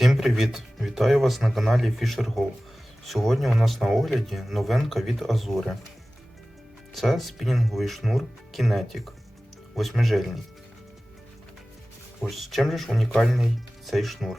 привіт! Вітаю вас на каналі Fisher Go. Сьогодні у нас на огляді новинка від Азури. Це спінінговий шнур Kinetic. Восьмижильний. Ось чим же ж унікальний цей шнур?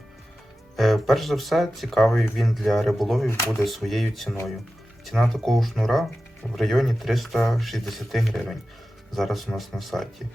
Е, перш за все, цікавий він для риболовів буде своєю ціною. Ціна такого шнура в районі 360 гривень. Зараз у нас на сайті.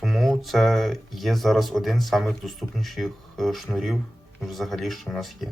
Тому це є зараз один з самих доступніших е, шнурів взагалі, що в нас є.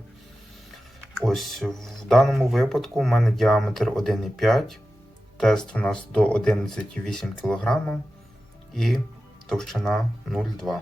Ось в даному випадку у мене діаметр 1,5, тест у нас до 11,8 кг і товщина 0,2.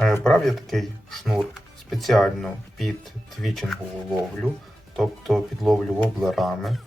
Е, Брав я такий шнур спеціально під твічингову ловлю, тобто під ловлю воблерами.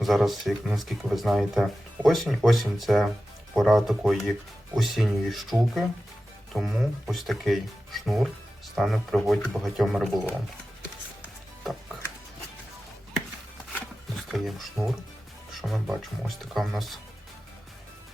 Зараз, наскільки ви знаєте, осінь. Осінь це пора такої осінньої щуки, тому ось такий шнур стане в пригоді багатьом риболовам. Так. Достаємо шнур. Що ми бачимо? Ось така в нас,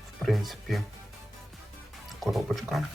в принципі, коробочка.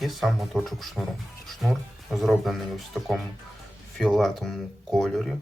І сам моточок шнуру. Шнур зроблений ось в такому фіолетовому кольорі.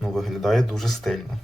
Ну, виглядає дуже стильно.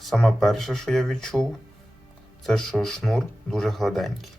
Саме перше, що я відчув, це що шнур дуже гладенький.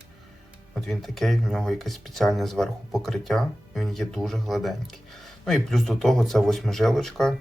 От він такий, в нього якесь спеціальне зверху покриття, він є дуже гладенький. Ну і плюс до того це восьмижилочка.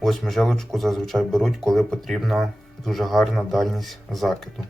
Восьмижилочку зазвичай беруть, коли потрібна дуже гарна дальність закиду.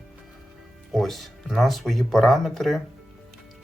Ось, на свої параметри.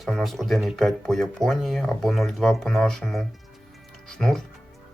Це у нас 1,5 по Японії або 0,2 по нашому. Шнур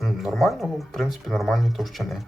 ну, нормального, в принципі, нормальні товщини.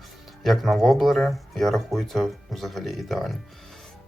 Як на воблери, я рахую це взагалі ідеально.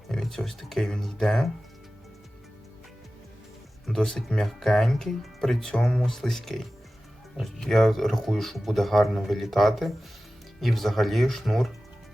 Дивіться, ось такий він йде. Досить м'якенький, при цьому слизький. Я рахую, що буде гарно вилітати. І взагалі шнур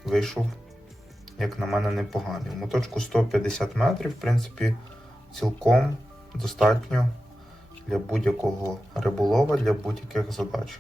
вийшов, як на мене, непоганий. В моточку 150 метрів, в принципі, цілком достатньо для будь-якого риболова, для будь-яких задач.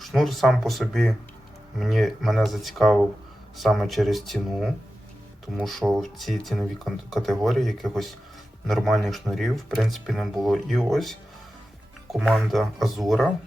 Шнур сам по собі мені, мене зацікавив саме через ціну, тому що в цій ціновій категорії якихось нормальних шнурів, в принципі, не було. І ось команда Azura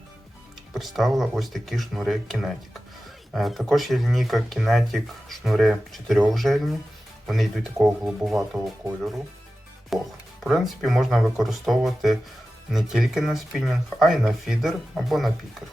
представила ось такі шнури Kinetic. Е, Також є лінійка Kinetic шнури 4 жильні. Вони йдуть такого голубоватого кольору. В принципі, можна використовувати не тільки на спінінг, а й на фідер або на пікер.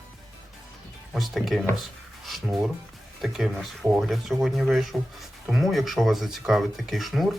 Ось такий у нас шнур. Такий у нас огляд сьогодні вийшов. Тому, якщо вас зацікавить такий шнур,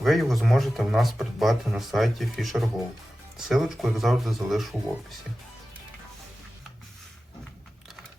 ви його зможете в нас придбати на сайті FisherGo. Силочку, як завжди, залишу в описі.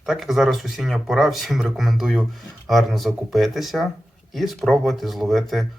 Так як зараз осіння пора, всім рекомендую гарно закупитися і спробувати зловити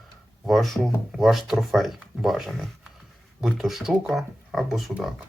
вашу, ваш трофей бажаний. Будь то щука або судак.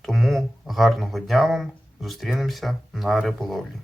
Тому гарного дня вам! Зустрінемося на риболовлі.